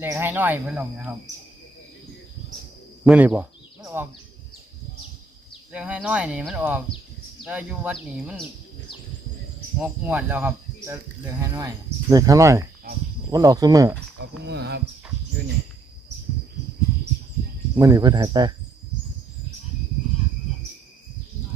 เลขให้น้อยเพิ่นลงนะครับ มื้อนี้บ่มันออกเลขให้น้อยนี่มันออกแต่อยู่วัดนี่มันงกงวดแล้วครับแต่เลขให้น้อยเลขข้างน้อยครับมันออกซุมื้อออกคู่มือครับอยู่นี่มื้อนี้เพิ่นให้ไป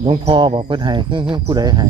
หลวงพ่อบอกเพิ่นให้ฮึ่มๆผู้ใดให้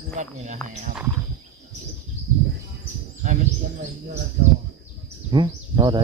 อยู่วัดนี่ละให้ครับให้มันเขียนไว้เยอะแล้วโตหึ เท่าใด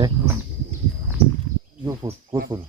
อยู่ฝุ่นกูดฝุ่น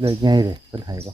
เลยไงเด้เพิ่นให้บ่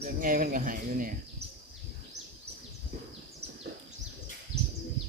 เลขไงเพิ่นก็ให้อยู่เนี่ย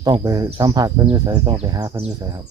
ต้องไปสัมผัสเพิ่นอยู่ไสต้องไปหาเพิ่นอยู่ไสครับ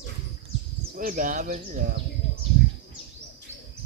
เว้ยไปหาไปเสียครับ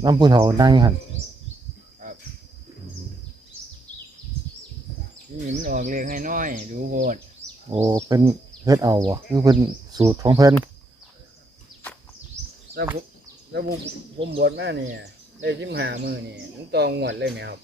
น้ำผู้เฒ่านั่งอยู่หั่นนี่มันออกเลขให้น้อย ดูโหดโอ้เพิ่นเฮ็ดเอาบ่คือเพิ่นสูตรของเพิ่น แล้วผมแล้วผมผมบวชมาเนี่ยได้ชิมหามือนี่มันตองวดเลยไหมครับ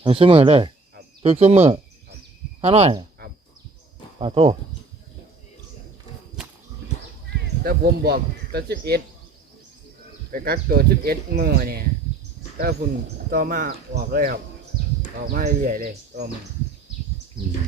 เอาซุมื้อเลยครับถึกซุมื้อครับหาน้อยครับ ปาโทแต่ผมบอกตัวสิบเอ็ดไปกักตัวสิบเอ็ดมือเนี่ยถ้าคุณต่อมาออกเลยครับ ออกมาเรื่อยๆเลยต่อมาอืม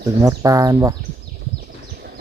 เป็นวัดตาลบ่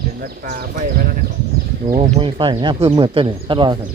เป็นวัดป่าไฟพระนคร โอ้บ่มีไฟเนี่ยเพิ่มมืดตัวนี้คาดว่าซั่น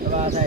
แต่ว่าใส่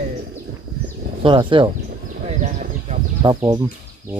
โซลาร์เซลล์ไฟแดงอาทิตย์ครับ ครับผม โอ้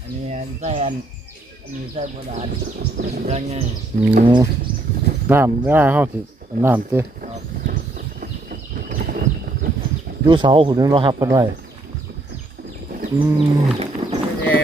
อันนี้ใส่อันอันนี้ใส่โบราณยังไงอืมน้ำเวลาเฮาสิน้ำติครับอยู่เสาพุ่นนึงบ่ครับเพิ่นไว้อืมเนี่ย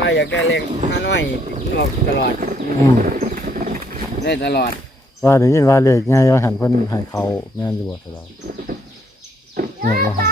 ว่าอยากได้เลขห้าน้อยออกตลอดอืมได้ตลอด ว่าได้ยินว่าเลขใหญ่ว่าหันเพิ่นให้เขาแม่นอยู่บ่ตลอดเนี่ยว่าหัน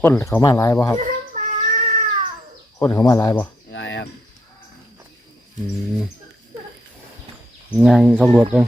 คนเขามาหลายบ่ครับ คนเขามาหลายบ่ได้ครับอืมงานสำรวจเบิ่ง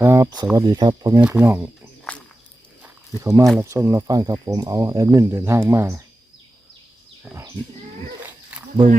ครับ สวัสดีครับพ่อแม่พี่น้อง ที่เขามารับชมรับฟังครับผมเอาแอดมินเดินทางมาเบิ่ง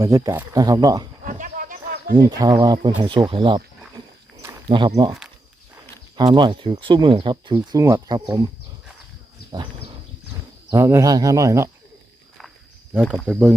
บรรยากาศนะครับเนาะยินข่าว่าเพิ่นให้โชคให้ลาบนะครับเนาะหาหน่อยถือสู้มือครับ ถือสู้งวดครับผมเราเดินทางหาหน่อยเนาะเดี๋ยวกลับไปเบิ่ง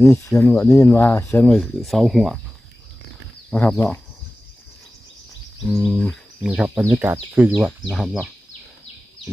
นี่เขียนว่านี่เห็นว่าเขียนไว้เสาหัวนะครับเนาะอืม นี่ครับบรรยากาศคืออยู่วัดนะครับเนาะ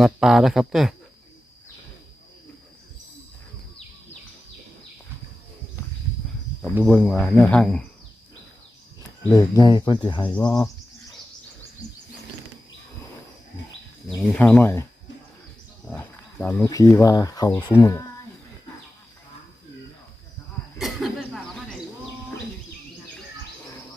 วัดป่านะครับเด้อกับไปเบิ่งว่าแนวทางเลิกไงเพิ่นสิให้บ่อย่างนี้ห้าหน่อยอตามลูกพี่ว่าเขาซุมือ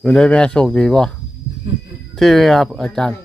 เป็นได้แม่โชคดีบ่ที่ครับ อาจารย์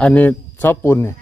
อันนี้เสาปูนนี่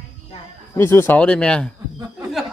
มีสุเสาได้แม่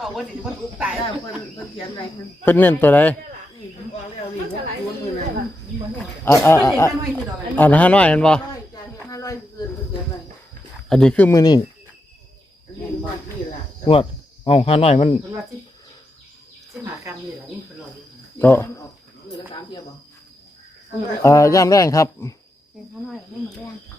เอาว่าสิว่าทุกตายเพิ่นเพิ่นเขียนไว้เพิ่นเพิ่นเน้นตัวใดออกแล้วนี่ว่าตัวมือนั้นอ่าอ่าเพิ่นเห็นอ่ากันไว้คือดอกอันอันห้าน้อยเห็นบ่ร้อยจานห้าร้อยเกินเพิ่นเขียนไว้อันนี้คือมือนี่อันนี้หมดนี่ล่ะงวดเอาห้าน้อยมันเพิ่นว่าสิ สิหากรรมนี่ล่ะนี่เพิ่นรออยู่ก็มือละสามเที่ยวบ่อ่าย่ามแรงครับ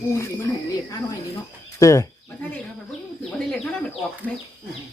กูสิมันให้เลขห้าน้อยนี่เนาะเต้มันถ้าเลขมันบ่ถือว่าเลขห้าน้อยมันออกไหม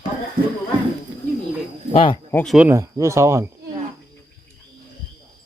ออกคือว่านี่มีเลยอ่าหกศูนย์น่ะอยู่เสาหัน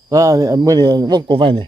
แล้วอันนี้อันมือนี่วงกลมไว้นี่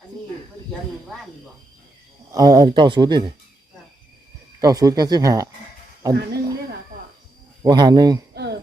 อันนี้เพิ่นเขียนไว้ว่านี่บ่อ่าอันเก้าศูนย์นี่นี่เก้าศูนย์กับสิบห้าอันอันนึงได้ค่ะ พ่อวหารหนึ่งเออ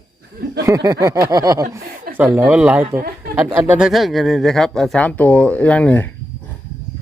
สั่นแล้วมันหลายตัว อันอันอันเท่งๆกันนี่นะครับอันสามตัวอย่างนี่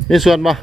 มีส่วนปะ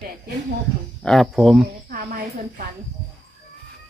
แปดเจ็ดหกอ่าผมพาไม้เพิ่นฝัน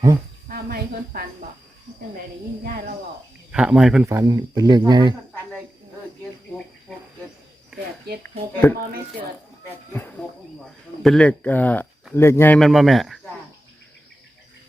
ฮะพาไม้เพิ่นฝันบอกจังไดได้ยินย่าเราบอกหะไม้เพิ่นฝันเป็นเรื่องไงฟันเลยเออเจ็ดหหกหกเจ็ดแปดเจ็ดหกพอไม่เจิดแปดเจ็ดหกหัวเป็นเลขเอ่อเลขใหญ่แมันบ่แม่จ้า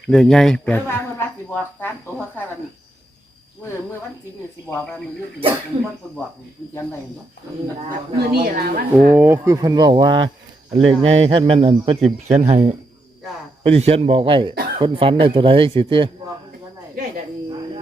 เลขใหญ่แปเมื่ดอวานเมื่อวานสิบอกสามตัวเขาค่าวันมือมือวันสิบเนี่ยสิบอกว่ามือยืดสิบอกเป็นคนคนบอกเป็นเขียนอะไรเนาะมือนี่ล่ะวันโอ้คือเพิ่นบอกว่าเลขใหญ่คันแม่นอันเพิ่นสิเขียนให้จ้าเพิ่นสิเขียนบอกไว้คนฝันได้ตัวใดจังซี่ติบอกเป็นเขียนอะไรได้ดัน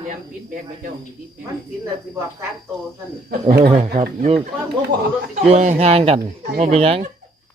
เลี้ยงปิดแบกไปเจ้าปิดแบวักนสิบเนี่ยสิบอกสามตัวสั่นเออครับอยู่ว่าผมบอกรถสิอยู่ห่างๆกันบ่เป็นหยัง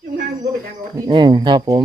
ยุ่งงานบ่เป็นจังหวะที่อืมครับผม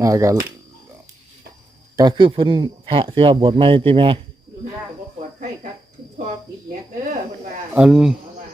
อ่าก็ ก็คือเพิ่นพระที่ว่าบวชใหม่ติแม่อยู่ห่างบ่ปลอดภัยครับคุณพ่อปิดแบกเด้อเพิ่นว่าอันเพราะว่า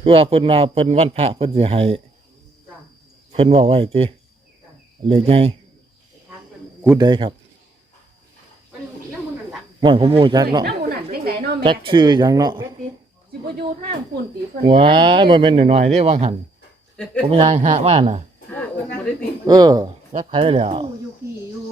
คือว่าเพิ่นว่าเพิ่นวันพระเพิ่นสิให้จ้าเพิ่นบอกไว้ติเลขใหญ่ทางเป็นกูดได้ครับมันน้ำมันนั่นแหละม่อนผมรู้จักเนาะน้ำมูนั่นจังไหนเนาะแม่จักชื่อหยังเนาะ สิบ่อยู่ทางปุ่นตีเพิ่นว้ายมันเป็นหน่อยๆเด้วังหัน ผมยางหามาน่ะโอ้บ่ได้ติเออยักไผแล้ว อยู่พี่อยู่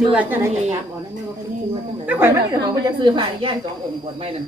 ชื่อว่าจะไหนจะถามบอกนั่นว่าชื่อว่าจะไหนแต่ข่อยมันนี่เขาบ่อยากซื้อผ้าอีย่านสององค์บวชใหม่นั่น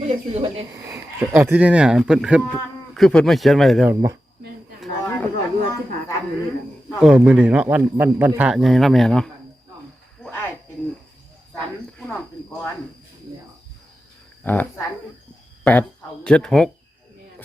บ่อยากซื้อเพิ่นเด้เออที่นี่เนี่ยเพิ่นคือคือเพิ่นมาเขียนไว้แล้วบ่แม่นจ้ะนอนรออยู่ที่หากันอยู่นี่เออมื้อนี้เนาะวันวันวันพระใหญ่เนาะแม่เนาะผู้อ้ายเป็นสันผู้น้องเป็นกรอ่าสันแปดเจ็ดหก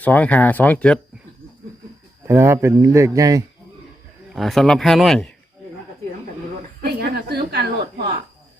สองห้าสองเจ็ดแสดงว่าเป็นเลขใหญ่อ่าสำหรับห้าน้อย นี่งั้นก็ซื้อกันโหลดพอ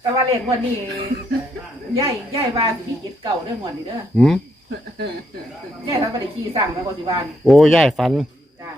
แต่ว่าเลขงวดนี้ยายยายว่าสิมีเก็ดเก่าเด้องวดนี้เด้อหืมยายทำบ่ได้ขี้สั่งแล้วก็สิว่าโอ้ย่ายฝัน จ้า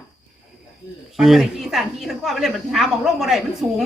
มันบ่ได้ขี้สั่งขี้ทั้งข้อไปเลยมันสิหาหมองลงบ่ได้มันสูง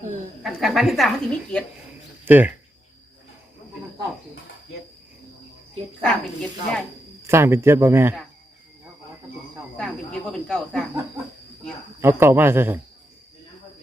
เออกันกันพันที่สั่งมันสิมีเกียรติเต้เกียรติสร้างเป็นเกียรติยายสร้างเป็นเจ็ดบ่แม่ จ้ะสร้างเป็นเกียรติบ่เป็นเก่าสร้างเอาเก่ามาใส่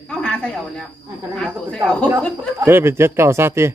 เขาหาใส่เอาแล้วหาตัวใส่เก่าเอาเก่าก็ได้เป็นเจ็ดเก่าซะติ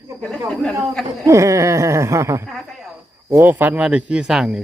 หาใส่เอาโอ้ฝันว่าได้ขี้สร้างนี่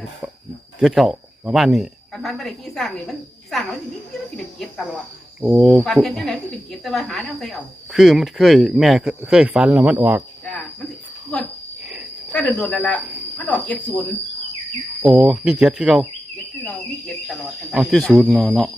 เจ็ดเก่าประมาณนี้กันพันไม่ได้ขี้สร้างนี่มันสร้างเอาสิมีมันสิเป็นเกียรติตลอดโอ้ฟันผู้เป็นจังไดมันสิเป็นเกียรติแต่ว่าหาแนวใส่เอาคือมันเคยแม่เคเคยฝันแล้วมันออกจ้ามันสิกดก็โดนๆแล้วล่ะมันออกเกียรติศูนย์โอ้มีเจ็ดที่เขาเกียรติคือเรามีเกียรติตลอดกันเอาที่ศูนย์เนาะเนาะ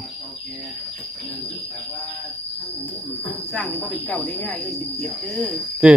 ส ร้างนี่บ่เป็นเก่าได้ง่ายเอ้ยเป็นเกียรติเด้อเต้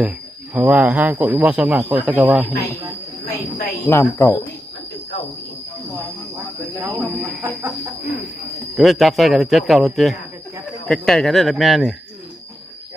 เพราะว่าห้างกดว่าส่วนมากเขาเขาจะว่าในในในน้ำเก่า มันเป็นเก่าที่บ่ว่าเป็นเราก็เลยจับใส่กันเจ็ดเก่าแล้วเต้ใกล้ๆกันได้ละแม่นี่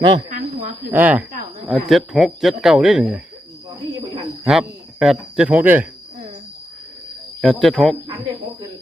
เนาะ หันหัวคืออ่า เก่าเนาะอ่าเจ็ดหกเจ็ดเก้าได้นี่บ่ที่บ่ทันครับแปดเจ็ดหกเด้เออแปดเจ็ดหกหันได้หกขึ้น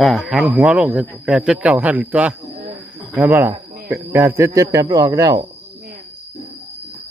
อ่าหันหัวลงก็แปดเจ็ดเก้าหันตัวเห็นบ่ล่ะ แปแปดเจ็ดเจ็ดแปดไปออกแล้วแม่น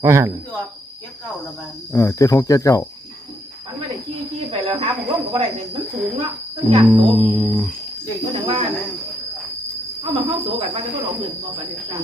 ว่าหันตัวเก็บเก่าละบานเออเจ็ดหกเจ็ดเก้ามันไม่ได้ขี้ขี้ไปแล้วหาผมลงก็บ่ได้เนี่ยมันสูงเนาะต้องอือยากโตมเด็กก็จังว่านะเอามาเข้าโสกันว่าจะต้องเอาเงินบ่บัดนี้สั่ง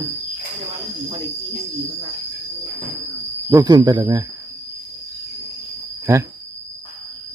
จะว่ามันดีพอได้ขี้แห้งดีเพิ่นว่าลงทุนไปเลยไหมฮะ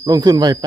ลงทุนไว้ไป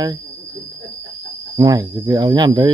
ง่ายจะไปเอาย่ำได้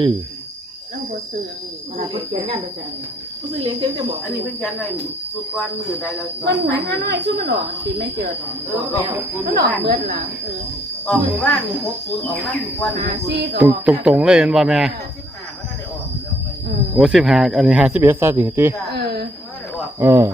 แล้วบ่ซื้อนี่มันเพิ่นเขียนยันจะ ผู้ซื้อเลี้ยงเจ้าจะบอกอันนี้เพิ่นเขียนไว้สุกรมือได้แล้วมันเหมือนห้าน้อยชื่อมันหรอสิไม่เจอเออออกหกศูนย์มันออกเบิดล่ะเออออกหมู่บ้านนี่หกศูนย์ออกบ้านทุกวันหาซี่ก็ตรงออกตรงตรงๆเลยเห็นบ่แม่สิบห้ามันได้ออกเออโอ้สิบห้าอันนี้ห้าสิบเอ็ดซะสิทีเออมันได้ออกเออ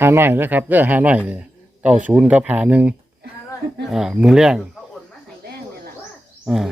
ห้าน้อยนะครับเด้อห้าน้อยนี่เก้าศูนย์กับหาหนึ่งอ่ามือแรงเขาโอนมาให้แรงนี่ล่ะอ่า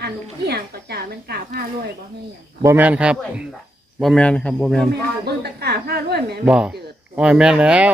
อันอีหยังก็จ่ามันกล่าวผ้ารวยบ่ให้หยังบ่แมนครับด้วยนี่ล่ะ บ่แมนครับบ่แมบ่นแม่นเบิ่งตะกร้าผ้ารวยแม่บ่ เจิดโอ้ยแมนแล้ว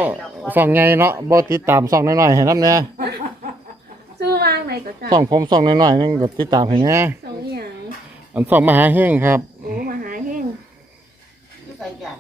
ส่องใหญ่เนาะบ่ติดตามส่องน้อยๆให้นำแหน่ซื้อวางไหนก็จ่าส่องผมส่องน้อยๆนึงก็ติดตามให้แหน่ส่งอีหยังอันส่องมหาเฮงครับโอ้มาหาเฮงอยู่ใส่จ้ะ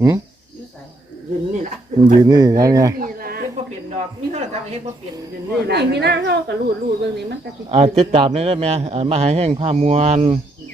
หืมอยู่ใส่ยืนนี่ล่ะมันยืนนี่แล้วเนี่ยนี่ล่ะเฮ็ดบ่เปลี่ยนดอก มีโทรศัพท์เฮ็ดบ่เปลี่ยนยืนนี่ล่ะนี่มีหน้าเฮาก็รูดรูดเบิ่งนี่มันก็สิอ่าติดตามได้ไหมอ่ามหาเฮงผ้ามวลโ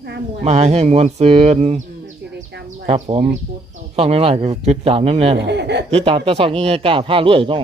อ้มาหาเฮงผ้ามวลมหาเฮงมวลซืนมันสิได้จำไว้ครับผมพูดเขาส่องน้อยๆก็ติดตามนำแหน่ล่ะติดตามแต่ส่องใหญ่ๆกล้าผ้ารวยต้อง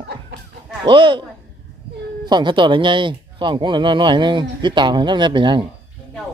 โอ้ยส่องเขาเจ้าละใหญ่ส่องของละน้อยๆนึงติดตามให้นำแหน่เป็นหยังเจ้า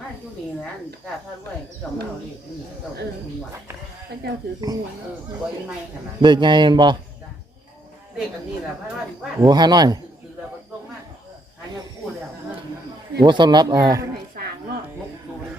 มาอยู่นี่นะกล้าพาด้วยก็จะมาเอาเลขนี่เจ้าเป็นหัวพระเจ้าถือทุกมวลเออบ่ยังไม่ขนาดเด็กใหญ่แม่นบ่เลขอันนี้ล่ะเพราะว่าว่าโอ้ห้าน้อย คือแล้วก็ต้องอันนี้พูดแล้วเงินโอ้สำหรับอ่า คนให้สร้างเนาะ หกศูนย์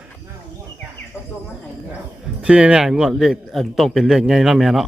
ต้องส่งมาให้แล้ว ที่แน่ๆงวดเลขอันต้องเป็นเลขใหญ่เนาะแม่เนาะ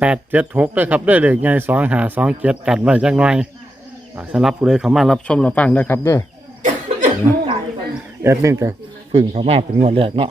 แปดเจ็ดหกด้วยครับด้วยเลขใหญ่สองหาสองเจ็ดกันไว้จังหน่อยอ่าสำหรับผู้ใดเข้ามารับชมรับฟังนะครับเด้อแอดมินก็เพึ่งเข้ามาเป็นงวดแรกเนาะ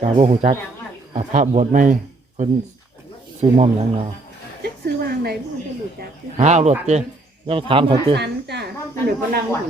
กาบ่ฮู้จักอ่าพระบวชใหม่เพิ่นซื้อมอมหยังเนาะจักซื้อวางไหนบ่รู้จักหาเอารถเจ้อย่ามาถามเขาเจ้สันจ้ะเดี๋ยวพนังวัน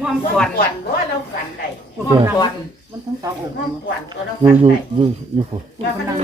ม่อมกวนกวนด้วยเรากันได้เจ้กวน มันทั้งสององค์ม่อมกวนตัวเราอกัยู่นอยู่ได้อยู่อยู่ผู้ว่ามันนั่ง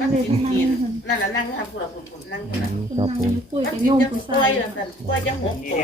นั่งกินกินนั่นแหละนั่งทำผู้ละผู้นั่งอืมครับผมคุยนั่กังบกิโยนมจะผู้กล้ชาวยยแล้วกันกล้วยจะหกโต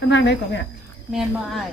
กำลังได้ก่อนเนี่ยแม่นบ่อ้าย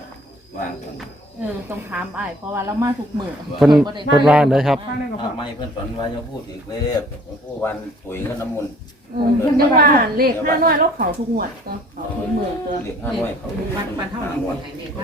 เออต้องถามอ้ายเพราะว่าเรามาทุกมื้อเพิ่นเพิ่นว่าไดครับฟังได้ก็พอทำไมเพื่อนฝันว่าจะพูดถึงเลขผู้วันปุ๋ยเงินน้ำมันต์เออเพิ่นก็ว่าเลขห้าน้อยเราเข้าทุกงวดก็เข้าทุกมื้อก็เลขห้าร้อยเขามันมันเท่าไหร่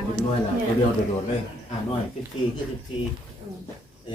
คุณด้วยล่ะตัวเดียวโดดๆเลยอ่าน้อยสิบสี่คือสิบสี่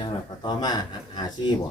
ยังแบบต่อมาหาหาซี่บ่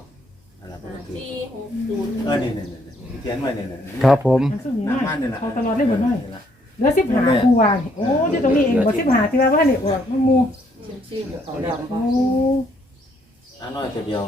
อะไรปกติสี่หกศูนย์เออนี่นี่นี่เขียนไว้นี่นี่ครับผม มันซึ่งนี่หน้าน่าบ้านนี่แหละเขาตลอดได้หมดเลย เหลือสิบหาครูวานโอ้ยตรงนี้เองบ่สิบหาที่ว่าว่านี่ออกมันมูชิมๆเขาแล้วโอ้อ่าน้อยตัวเดียว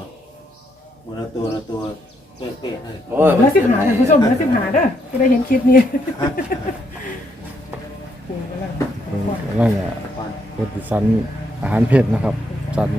มือละตัวละตัวเป๊ะๆให้โอ้ยเหลือสิบหาท่านผู้ชมเหลือสิบหาเด้อจะได้เห็นคลิปนี้ปูกำลังเพิ่นกำลังอะฟันเพิ่นสิสันอาหารเพศนะครับ สัน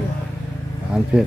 อาหารเพศ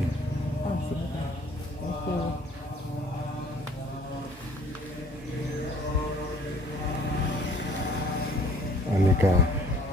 ก็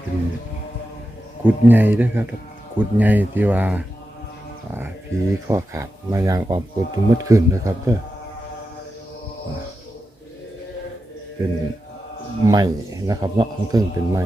เป็นกุดใหญ่เด้วยครับกุดใหญ่ที่ว่าผีข้อขาดมาอยางออกกุดตุ้มืดขึ้นนะครับเด้ออ่าเป็นไม่นะครับเนาะข้งเทิงเป็นไม่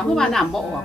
าเอาเพื่อมาน้ำบ่ออก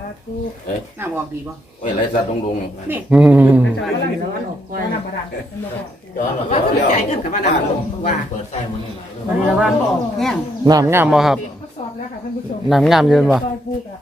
เอ้ยน้ำออกดีบ่ไว้ไรสัตว์ดงดงนี่อืมจะกำลังจะออกกว่าน้ำบาดาลมันบอกว่าย้อนหลังว่าสนใจเงินกับมาน้ำออกว่าเปิดไส้มันนี่หลายมันระวังออกแห้งน้ำงามบ่ครับทดสอบแล้วค่ะท่านผู้ชมน้ำงามเยินบ่ซอยปูกับ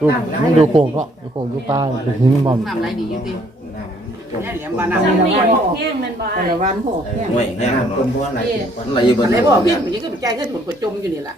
ดูมันดูโขกเนาะดูโขกดูปลาเป็นหินบ่มน้ำไหลดีอยู่ติน้ำจม แค่เหลี่ยมมาจำน้ำนี่ระวังออกแห้งแม่นบ่อ้ายระวังออกแห้งๆห่วยแห้งน้ำจมตัวไหลมันไหลเบิ้ลเลยบอกพี่มันยังก็ใจก็ถูกกดจมอยู่นี่แหละ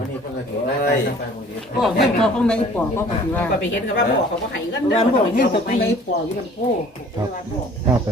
วันนี้เพิ่งจะถึงได้ไปมือดีบอกให้เขาเขาไม่ปอกเขาก็ว่าก็ไปเห็นเขาว่าบอกเขาก็ให้เงินเดือนบอกให้เขาไม่ปอกอยู่ลำโพงครับถ้าไป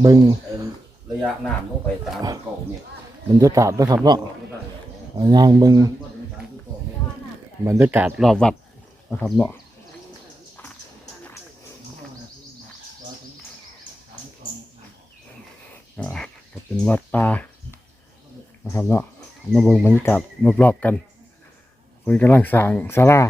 เบิ่งระยะน้ำลงไปตามเก่าเนี่ยบรรยากาศด้วยครับเนาะย่างเบิ่งบรรยากาศรอบวัดนะครับเนาะอ่า ก็เป็นวัดป่านะครับเนาะมาเบิ่งบรรยากาศรอบๆกันคนกำลังสร้างศาลา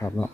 ครับเนาะ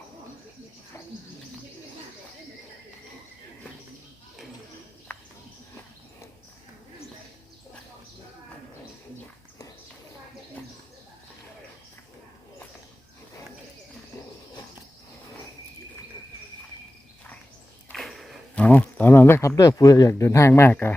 ตามนั้นเลยครับเด้อผู้อยากเดินทางมากกะ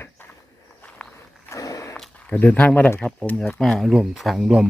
ก็เดินทางมาได้ครับ ผมอยากมาร่วมสั่งร่วม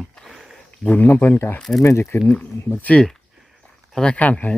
บุญน้ำเพิ่นกะแอดมินจะขึ้นบัญชีธนาคารให้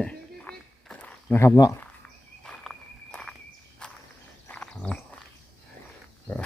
นะครับเนาะ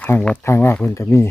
ทางวัดทางว่าเพิ่นก็มี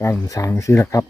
การสั่งสิละครับ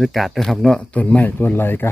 รรยากาศนะครับเนาะต้นไม้ต้นไรก็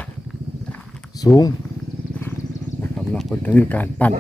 สูงนะครับเนาะคนจะมีการปั้น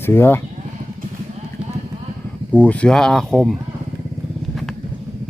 เสือ ปูเสืออาคม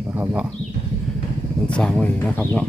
นะครับเนาะมันสร้างไว้อย่างนี้นะครับเนาะ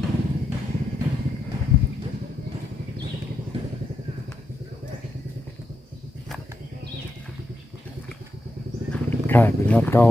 ค่ายเป็นวัดเก่า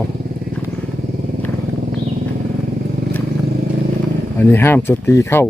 อันนี้ห้ามสตรีเข้า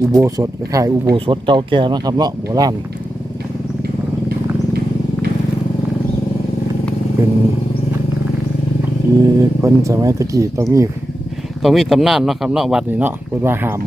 อุโบสถคล้ายอุโบสถเก่าแก่นะครับเนาะโบราณเป็นที่เพิ่นสมัยตะกี้ต้องมีต้องมีตำนานเนาะครับเนาะวัดนี่เนาะเพิ่นว่าห้าม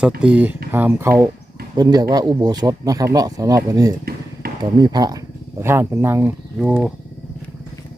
สตรีห้ามเขาเพิ่นเรียกว่าอุโบสถนะครับเนาะสำหรับวันนี้ก็มีพระประธานเป็นนางอยู่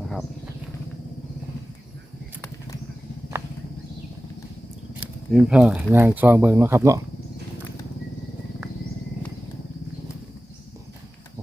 นะครับ นี่ผ้ายางซองเบิงเนาะครับเนาะ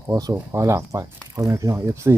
ขอโศกขอหลับไปพ่อแม่พี่น้องเอฟซี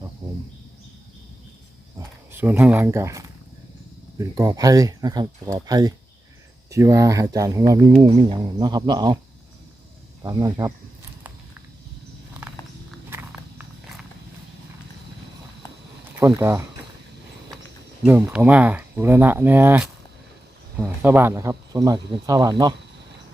ครับผมส่วนทางหลังกะเป็นกอไผ่นะครับกอไผ่ ที่ว่าอาจารย์ผมว่ามีงูมีอย่างนะครับเนาะเอาตามนั้นครับคนกาเริ่มเข้ามาบูรณะเนี่ยอ่าชาวบ้านนะครับส่วนมากจะเป็นชาวบ้านเนาะ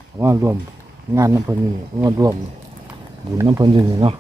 เขามารวมงานน้ำเพลินนี่มารวมบุญน้ำเพลินนี่เนาะ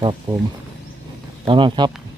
ครับผม ตามนั้นครับ